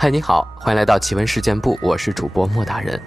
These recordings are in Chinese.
嗨，你好，欢迎来到奇闻事件部，我是主播莫大人。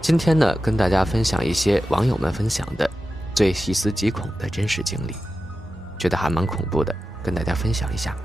今天呢，跟大家分享一些网友们分享的最细思极恐的真实经历，觉得还蛮恐怖的，跟大家分享一下。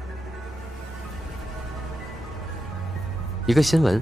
一个新闻：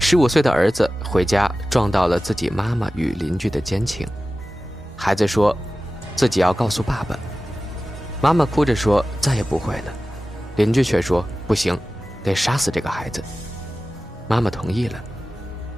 十五岁的儿子回家撞到了自己妈妈与邻居的奸情，孩子说自己要告诉爸爸。妈妈哭着说：“再也不会了。”邻居却说：“不行，得杀死这个孩子。”妈妈同意了。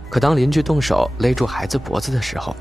可当邻居动手勒住孩子脖子的时候，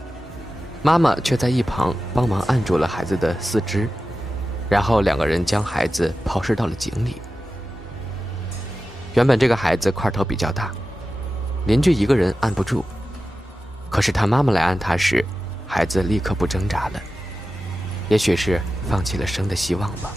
妈妈却在一旁帮忙按住了孩子的四肢，然后两个人将孩子抛尸到了井里。原本这个孩子块头比较大，邻居一个人按不住，可是他妈妈来按他时，孩子立刻不挣扎了。也许是放弃了生的希望吧。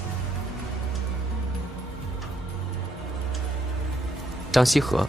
张西河，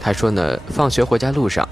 他说呢，放学回家路上，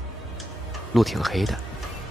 路挺黑的，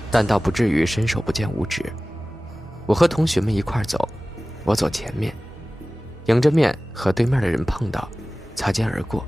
但倒不至于伸手不见五指。我和同学们一块走，我走前面，迎着面和对面的人碰到，擦肩而过。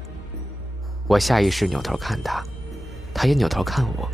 我下意识扭头看他，他也扭头看我。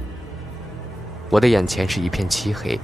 我的眼前是一片漆黑。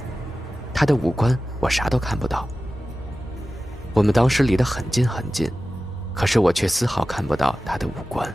他的五官我啥都看不到。我们当时离得很近很近，可是我却丝毫看不到他的五官。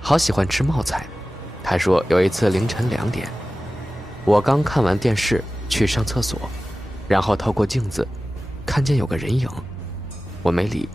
好喜欢吃冒菜，他说有一次凌晨两点，我刚看完电视去上厕所，然后透过镜子，看见有个人影，我没理，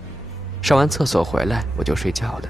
上完厕所回来我就睡觉了。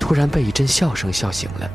突然被一阵笑声笑醒了。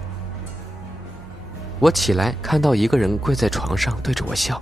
我起来看到一个人跪在床上对着我笑，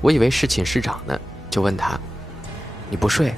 我以为是寝室长呢，就问他：“你不睡？”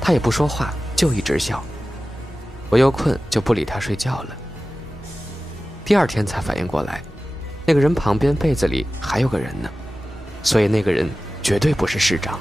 他也不说话，就一直笑。我又困，就不理他睡觉了。第二天才反应过来，那个人旁边被子里还有个人呢，所以那个人绝对不是市长，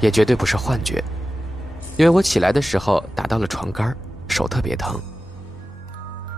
也绝对不是幻觉，因为我起来的时候打到了床杆，手特别疼。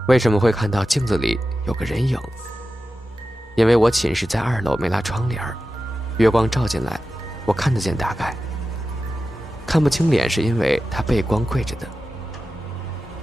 为什么会看到镜子里有个人影？因为我寝室在二楼没拉窗帘月光照进来，我看得见大概。看不清脸是因为他背光跪着的，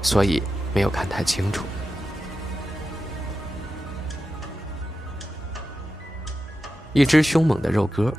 所以没有看太清楚。一只凶猛的肉鸽，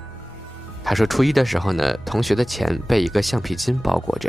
他说初一的时候呢，同学的钱被一个橡皮筋包裹着，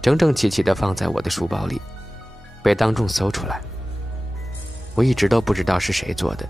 整整齐齐的放在我的书包里。被当众搜出来，我一直都不知道是谁做的。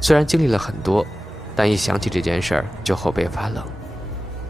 虽然经历了很多，但一想起这件事儿就后背发冷，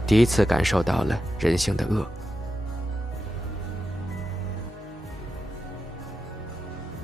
第一次感受到了人性的恶。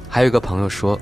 还有一个朋友说，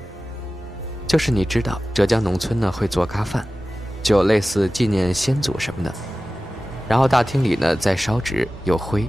就是你知道浙江农村呢会做咖饭，就类似纪念先祖什么的，然后大厅里呢在烧纸有灰，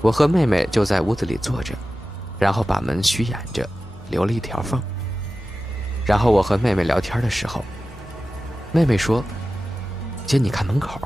我和妹妹就在屋子里坐着。然后把门虚掩着，留了一条缝。然后我和妹妹聊天的时候，妹妹说：“姐，你看门口，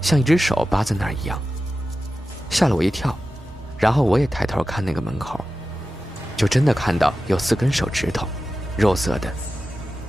像一只手扒在那儿一样。”吓了我一跳。然后我也抬头看那个门口，就真的看到有四根手指头，肉色的，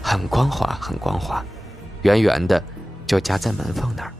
很光滑，很光滑，圆圆的，就夹在门缝那儿。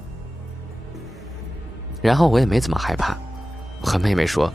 然后我也没怎么害怕，和妹妹说。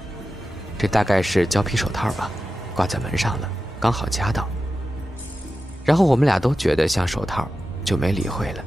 这大概是胶皮手套吧，挂在门上了，刚好夹到。然后我们俩都觉得像手套，就没理会了。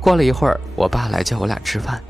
过了一会儿，我爸来叫我俩吃饭，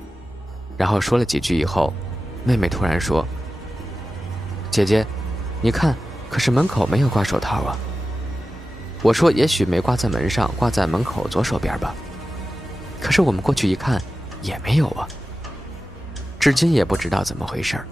然后说了几句以后，妹妹突然说：“姐姐，你看，可是门口没有挂手套啊。”我说：“也许没挂在门上，挂在门口左手边吧。”可是我们过去一看，也没有啊。至今也不知道怎么回事儿，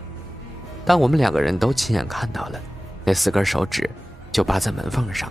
但我们两个人都亲眼看到了，那四根手指就扒在门缝上，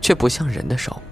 却不像人的手。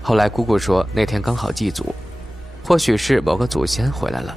后来姑姑说那天刚好祭祖，或许是某个祖先回来了，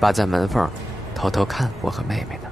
扒在门缝，偷偷看我和妹妹呢。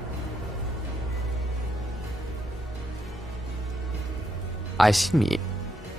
艾西米，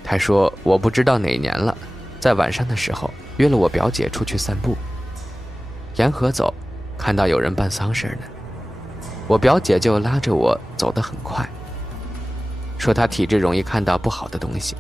他说我不知道哪年了，在晚上的时候约了我表姐出去散步，沿河走。看到有人办丧事呢，我表姐就拉着我走得很快，说他体质容易看到不好的东西。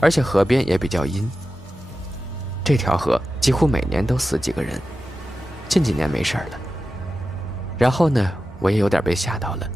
而且河边也比较阴。这条河几乎每年都死几个人，近几年没事了。然后呢，我也有点被吓到了，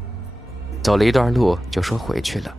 走了一段路就说回去了。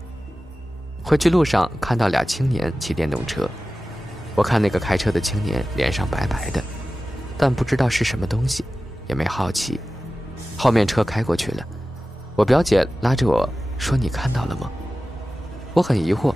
回去路上看到俩青年骑电动车，我看那个开车的青年脸上白白的，但不知道是什么东西，也没好奇。后面车开过去了，我表姐拉着我说：“你看到了吗？”我很疑惑，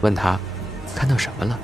问他：“看到什么了？”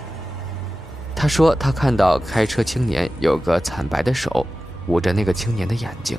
他说：“他看到开车青年有个惨白的手捂着那个青年的眼睛。”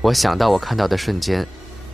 我想到我看到的瞬间，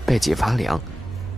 背脊发凉，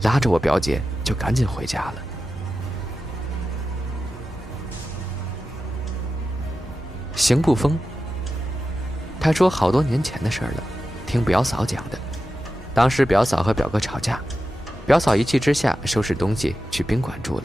拉着我表姐就赶紧回家了。行不风。他说好多年前的事了，听表嫂讲的。当时表嫂和表哥吵架，表嫂一气之下收拾东西去宾馆住了。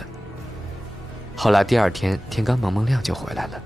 后来第二天天刚蒙蒙亮就回来了。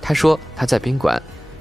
他说他在宾馆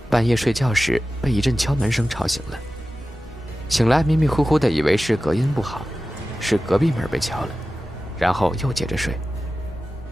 半夜睡觉时被一阵敲门声吵醒了。醒来迷迷糊糊的，以为是隔音不好，是隔壁门被敲了，然后又接着睡。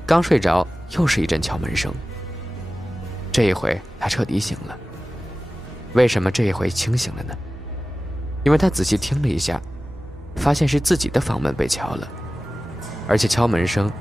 刚睡着，又是一阵敲门声。这一回他彻底醒了。为什么这一回清醒了呢？因为他仔细听了一下，发现是自己的房门被敲了，而且敲门声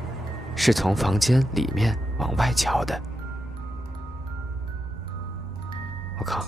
是从房间里面往外敲的。我靠，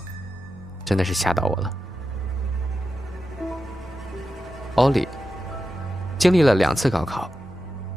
真的是吓到我了。奥利经历了两次高考，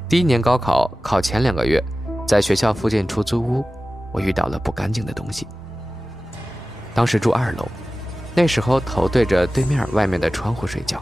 第一年高考考前两个月，在学校附近出租屋，我遇到了不干净的东西。当时住二楼，那时候头对着对面外面的窗户睡觉，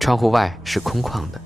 窗户外是空旷的。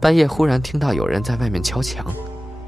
半夜忽然听到有人在外面敲墙，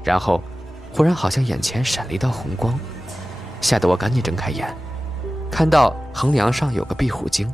然后忽然好像眼前闪了一道红光，吓得我赶紧睁开眼，看到横梁上有个壁虎精。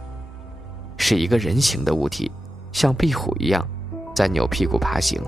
是一个人形的物体，像壁虎一样，在扭屁股爬行，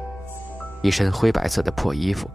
一身灰白色的破衣服，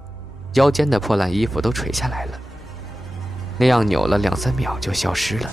腰间的破烂衣服都垂下来了。那样扭了两三秒就消失了，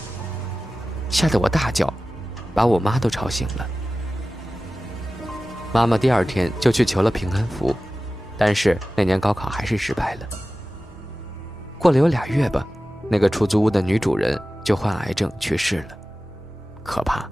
吓得我大叫，把我妈都吵醒了。妈妈第二天就去求了平安符，但是那年高考还是失败了。过了有俩月吧，那个出租屋的女主人就患癌症去世了，可怕。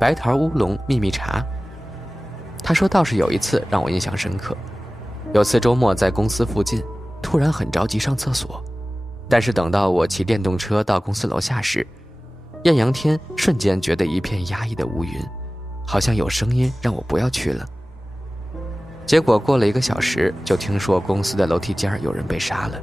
白桃乌龙秘密茶。他说倒是有一次让我印象深刻，有次周末在公司附近，突然很着急上厕所，但是等到我骑电动车到公司楼下时，艳阳天瞬间觉得一片压抑的乌云，好像有声音让我不要去了。结果过了一个小时，就听说公司的楼梯间有人被杀了。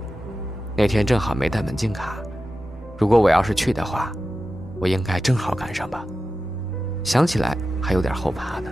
那天正好没带门禁卡，如果我要是去的话，我应该正好赶上吧。想起来还有点后怕呢。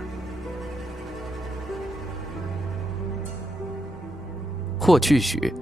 霍去许，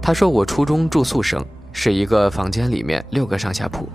他说我初中住宿生，是一个房间里面六个上下铺，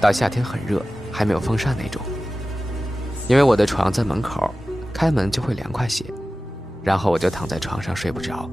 到夏天很热，还没有风扇那种。因为我的床在门口，开门就会凉快些，然后我就躺在床上睡不着，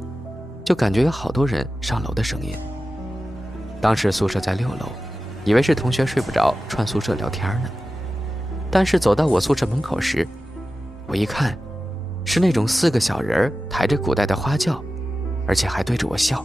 就感觉有好多人上楼的声音。当时宿舍在六楼，以为是同学睡不着串宿舍聊天呢。但是走到我宿舍门口时，我一看，是那种四个小人抬着古代的花轿，而且还对着我笑。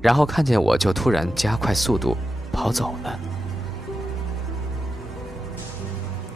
然后看见我就突然加快速度跑走了。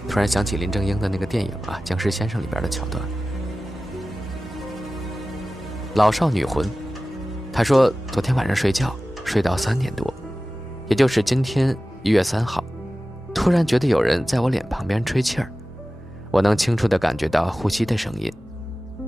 突然想起林正英的那个电影啊，《僵尸先生》里边的桥段。老少女魂，他说昨天晚上睡觉睡到三点多，也就是今天一月三号。突然觉得有人在我脸旁边吹气儿，我能清楚的感觉到呼吸的声音，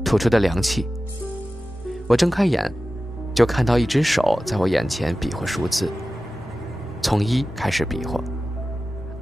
吐出的凉气。我睁开眼，就看到一只手在我眼前比划数字，从一开始比划。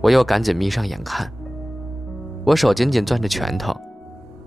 我又赶紧眯上眼看，我手紧紧攥着拳头，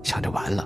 想着完了，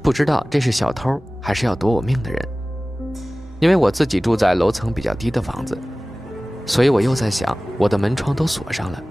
不知道这是小偷还是要夺我命的人，因为我自己住在楼层比较低的房子。所以我又在想，我的门窗都锁上了。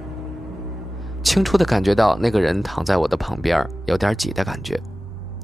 清楚的感觉到那个人躺在我的旁边，有点挤的感觉。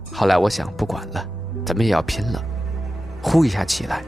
后来我想，不管了，咱们也要拼了。呼一下起来，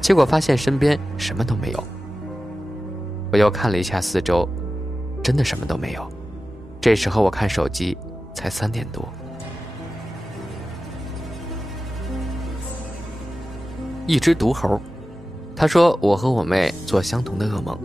结果发现身边什么都没有。我又看了一下四周，真的什么都没有。这时候我看手机，才三点多。一只毒猴，他说我和我妹做相同的噩梦，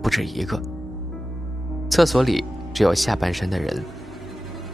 不止一个。厕所里只有下半身的人，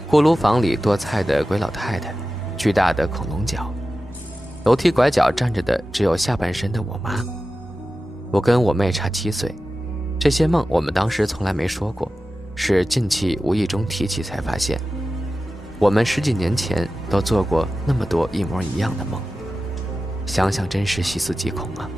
锅炉房里剁菜的鬼老太太，巨大的恐龙脚，楼梯拐角站着的只有下半身的我妈。我跟我妹差七岁，这些梦我们当时从来没说过，是近期无意中提起才发现，我们十几年前都做过那么多一模一样的梦。想想真是细思极恐啊！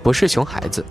不是熊孩子，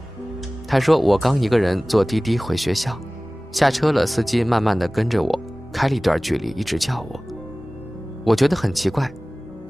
他说我刚一个人坐滴滴回学校，下车了，司机慢慢的跟着我，开了一段距离，一直叫我，我觉得很奇怪，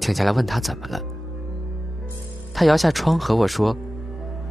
停下来问他怎么了。他摇下窗和我说：“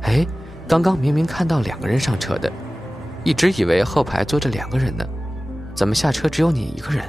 哎，刚刚明明看到两个人上车的，一直以为后排坐着两个人呢，怎么下车只有你一个人？”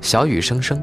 小雨声声，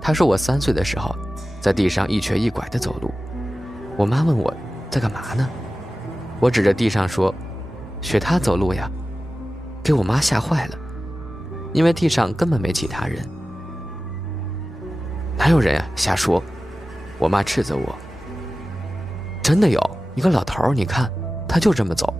他说我三岁的时候，在地上一瘸一拐的走路。我妈问我在干嘛呢？我指着地上说：“学他走路呀。”给我妈吓坏了，因为地上根本没其他人。哪有人呀？瞎说！我妈斥责我。真的有一个老头你看，他就这么走。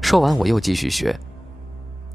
说完，我又继续学，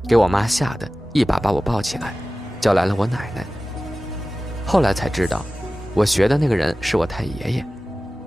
给我妈吓得一把把我抱起来。叫来了我奶奶。后来才知道，我学的那个人是我太爷爷，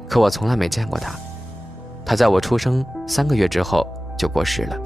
可我从来没见过他。他在我出生三个月之后就过世了。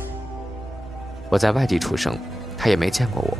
我在外地出生，他也没见过我。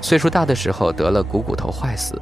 岁数大的时候得了股骨头坏死，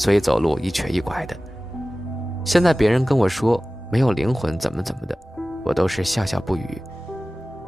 所以走路一瘸一拐的。现在别人跟我说没有灵魂怎么怎么的，我都是笑笑不语，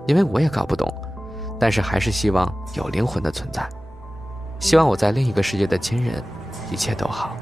因为我也搞不懂，但是还是希望有灵魂的存在。希望我在另一个世界的亲人，一切都好。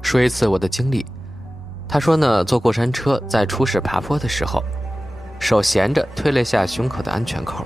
说一次我的经历，他说呢，坐过山车在初始爬坡的时候，手闲着推了一下胸口的安全扣，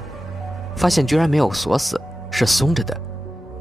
发现居然没有锁死，是松着的，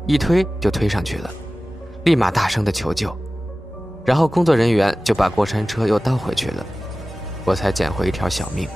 一推就推上去了，立马大声的求救，然后工作人员就把过山车又倒回去了，我才捡回一条小命。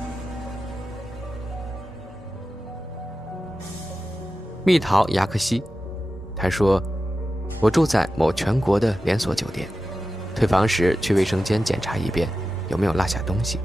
蜜桃牙克西，他说：“我住在某全国的连锁酒店，退房时去卫生间检查一遍，有没有落下东西。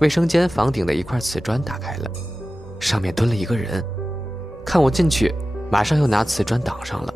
卫生间房顶的一块瓷砖打开了，上面蹲了一个人，看我进去，马上又拿瓷砖挡上了。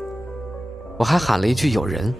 我还喊了一句‘有人’，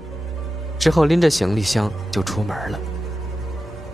之后拎着行李箱就出门了。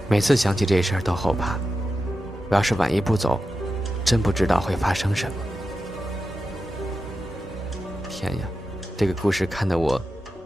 每次想起这事儿都后怕，我要是晚一步走，真不知道会发生什么。”天呀，这个故事看得我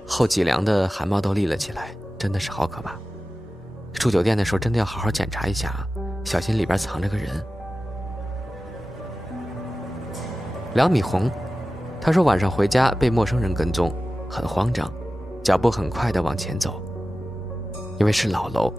后脊梁的汗毛都立了起来，真的是好可怕。住酒店的时候真的要好好检查一下啊，小心里边藏着个人。梁米红，他说晚上回家被陌生人跟踪，很慌张，脚步很快的往前走，因为是老楼，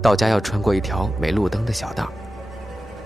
到家要穿过一条没路灯的小道。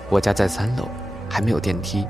我家在三楼，还没有电梯，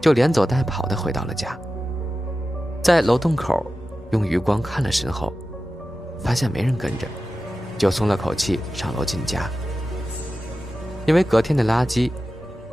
就连走带跑的回到了家。在楼洞口，用余光看了身后，发现没人跟着，就松了口气，上楼进家。因为隔天的垃圾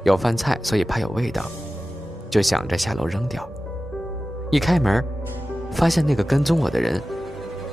有饭菜，所以怕有味道，就想着下楼扔掉。一开门，发现那个跟踪我的人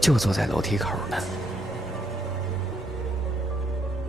就坐在楼梯口呢。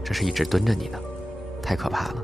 这是一直蹲着你呢，太可怕了。